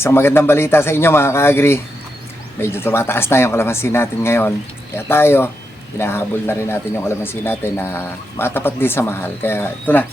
Isang magandang balita sa inyo mga ka-agri. Medyo tumataas na yung kalamansi natin ngayon. Kaya tayo, hinahabol na rin natin yung kalamansi natin na matapat din sa mahal. Kaya ito na,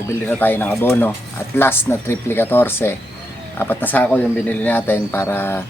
bibili na tayo ng abono. At last na triple 14. Apat na sako yung binili natin para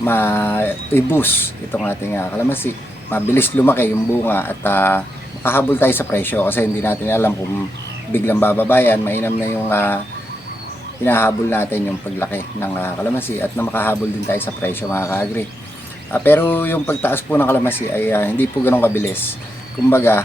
ma-boost itong ating uh, kalamansi. Mabilis lumaki yung bunga at uh, makahabol tayo sa presyo kasi hindi natin alam kung biglang bababayan. Mainam na yung uh, hinahabol natin yung paglaki ng uh, kalamansi at na makahabol din tayo sa presyo mga ka-agri. Ah, pero yung pagtaas po ng kalamansi ay ah, hindi po ganun kabilis. Kumbaga,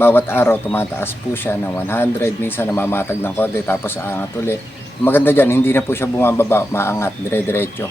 bawat araw tumataas po siya ng 100, minsan namamatag ng konti tapos aangat uli. Maganda dyan, hindi na po siya bumababa, maangat, dire-diretso.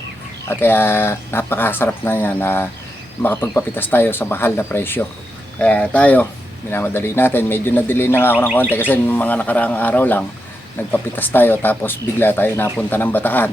At kaya napakasarap na yan na makapagpapitas tayo sa mahal na presyo. Kaya tayo, minamadali natin. Medyo na-delay na nga ako ng konti kasi mga nakaraang araw lang, nagpapitas tayo tapos bigla tayo napunta ng Bataan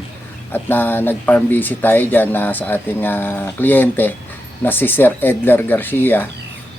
at na nag-farm visit tayo dyan na sa ating ah, kliyente na si Sir Edler Garcia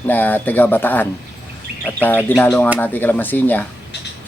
na taga Bataan at ah, dinalo nga natin kalamansi niya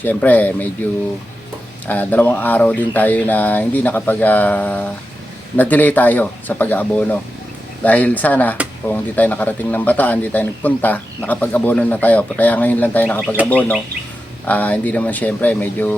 syempre medyo ah, dalawang araw din tayo na hindi nakapag ah, na-delay tayo sa pag-aabono dahil sana kung hindi tayo nakarating ng Bataan, hindi tayo nagpunta, nakapag-abono na tayo. Kaya ngayon lang tayo nakapag-abono. Ah, hindi naman syempre medyo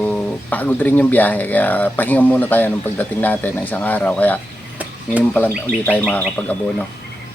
pagod rin yung biyahe kaya pahinga muna tayo nung pagdating natin ng isang araw. Kaya ngayon pa lang ulit tayo makakapag-abono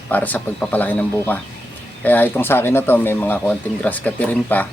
para sa pagpapalaki ng bunga. Kaya itong sa akin na to may mga konting grass cutter rin pa.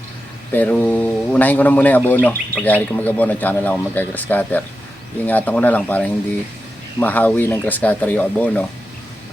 Pero unahin ko na muna yung abono. Pag ko mag-abono tsaka na lang ako mag-grass cutter ingatan ko na lang para hindi mahawi ng grass cutter yung abono.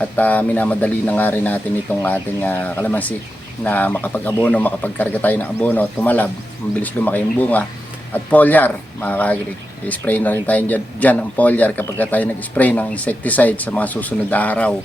At ah, minamadali na nga rin natin itong ating ah, kalamansi na makapag-abono, makapagkarga tayo ng abono, tumalab, mabilis lumaki yung bunga. At foliar, mga kagri. I-spray na rin tayo dyan, ang foliar kapag tayo nag-spray ng insecticide sa mga susunod na araw.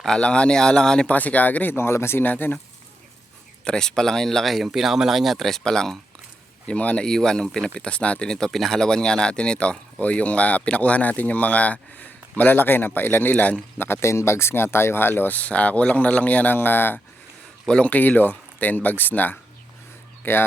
Alanghani, alanghani pa kasi kagri itong kalamansin natin. No? Tres pa lang yung laki. Yung pinakamalaki niya, tres pa lang. Yung mga naiwan, nung pinapitas natin ito, pinahalawan nga natin ito. O yung ah, pinakuha natin yung mga malalaki na pa ilan-ilan. Naka 10 bags nga tayo halos. Ah, kulang na lang yan ng ah, 8 kilo. 10 bags na. Kaya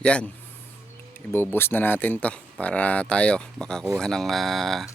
yan. Ibubus na natin to para tayo makakuha ng ah,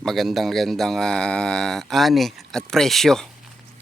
magandang gandang ah, ani at presyo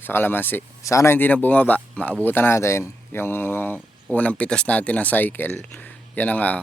sa kalamansi. Sana hindi na bumaba. Maabutan natin yung unang pitas natin ng cycle. Yan ang ah,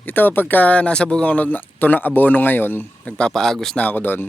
ito pagka nasa na- to ng abono ngayon, nagpapaagos na ako doon.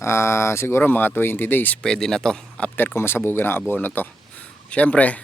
Ah, siguro mga 20 days pwede na to after ko masabugan ng abono to. Syempre,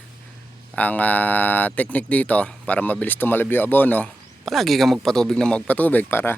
ang ah, technique dito para mabilis tumalab yung abono, palagi kang magpatubig na magpatubig para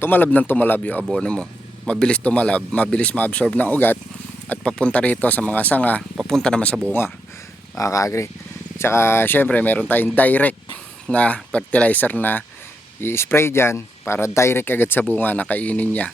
tumalab ng tumalab yung abono mo. Mabilis tumalab, mabilis ma-absorb ng ugat at papunta rito sa mga sanga, papunta naman sa bunga. Mga kaagri. Tsaka syempre meron tayong direct na fertilizer na i-spray dyan para direct agad sa bunga na kainin niya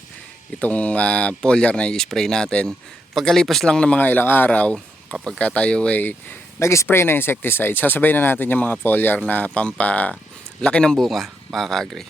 itong ah, foliar na i-spray natin. Pagkalipas lang ng mga ilang araw, kapag ka tayo ay nag-spray na insecticide, sasabay na natin yung mga foliar na pampa laki ng bunga, mga kagri.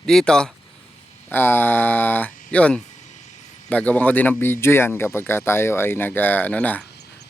Dito, ah, yun, gagawan ko din ng video yan kapag ka tayo ay nag, ah, ano na,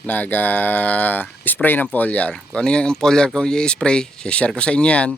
nag ah, spray ng foliar. Kung ano yung foliar ko i-spray, share ko sa inyo yan.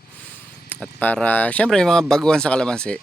At para, syempre yung mga baguhan sa kalamansi,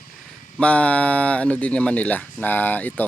ma ano din naman nila na ito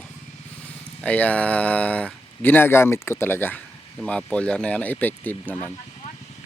ay ah, ginagamit ko talaga yung mga foliar na yan effective naman.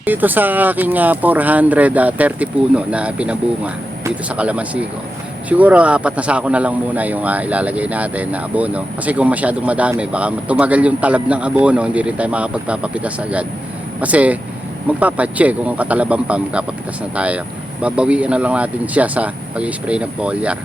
Dito sa aking ah, 430 puno na pinabunga dito sa kalamansi ko. Siguro apat na sako na lang muna yung ah, ilalagay natin na abono. Kasi kung masyadong madami, baka tumagal yung talab ng abono, hindi rin tayo makapagpapapitas agad. Kasi magpapache kung katalaban pa, magpapapitas na tayo. Babawiin na lang natin siya sa pag-spray ng foliar.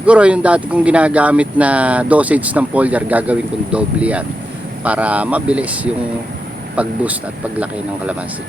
Siguro yung dati kong ginagamit na dosage ng foliar, gagawin kong doble yan para mabilis yung pag-boost at paglaki ng kalamansi.